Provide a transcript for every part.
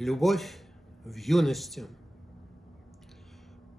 Любовь в юности.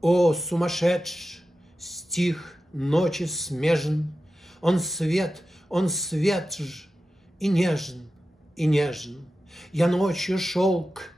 О, сумасшедш, стих ночи смежен, Он свет, он свет ж, и нежен, и нежен. Я ночью шелк,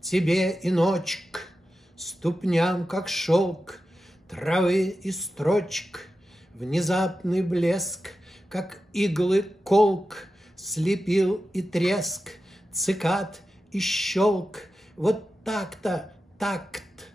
тебе и ночек, Ступням, как шелк, травы и строчек, Внезапный блеск, как иглы колк, Слепил и треск, цикад и щелк. Вот так-то такт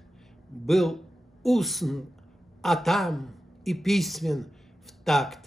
был усн, а там и письмен в такт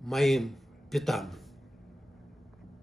моим пятам.